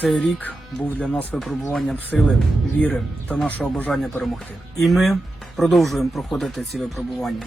Цей рік був для нас випробуванням сили, віри та нашого бажання перемогти. І ми продовжуємо проходити ці випробування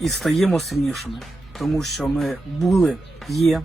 і стаємо сильнішими, тому що ми були, є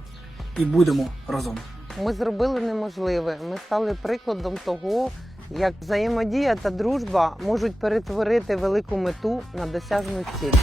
і будемо разом. Ми зробили неможливе. Ми стали прикладом того, як взаємодія та дружба можуть перетворити велику мету на досяжну ціль.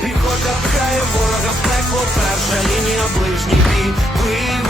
Піхота пхає ворога в пекло, перша лінія ближній бій.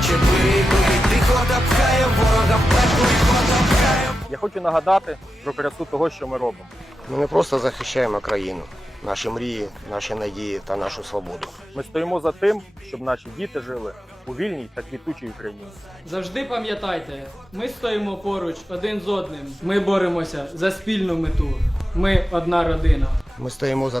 Козаче, бий. Піхота пхає ворога пекло, піхота пхає Я хочу нагадати про красу того, що ми робимо. Ми не просто захищаємо країну, наші мрії, наші надії та нашу свободу. Ми стоїмо за тим, щоб наші діти жили у вільній та квітучій Україні. Завжди пам'ятайте, ми стоїмо поруч один з одним. Ми боремося за спільну мету. Ми одна родина. Ми стоїмо за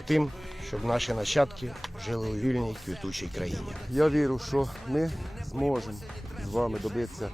тим, щоб наші нащадки жили у вільній квітучій країні. Я вірю, що ми зможемо з вами добитися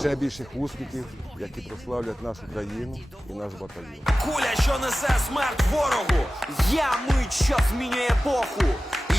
ще більших успіхів, які прославлять нашу країну і наш батальйон. Куля, що несе смерть ворогу. Я мить, що змінює епоху.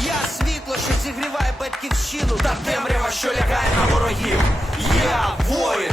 Я світло, що зігріває батьківщину, та темрява, що лягає на ворогів. Я воїн,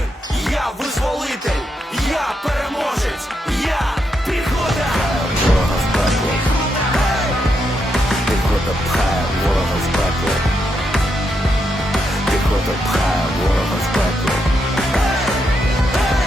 Піхота пхає ворога в пекло.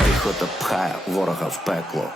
Піхота пхає ворога в пекло.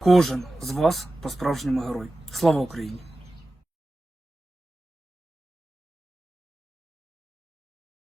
Кожен з вас по-справжньому герой. Слава Україні!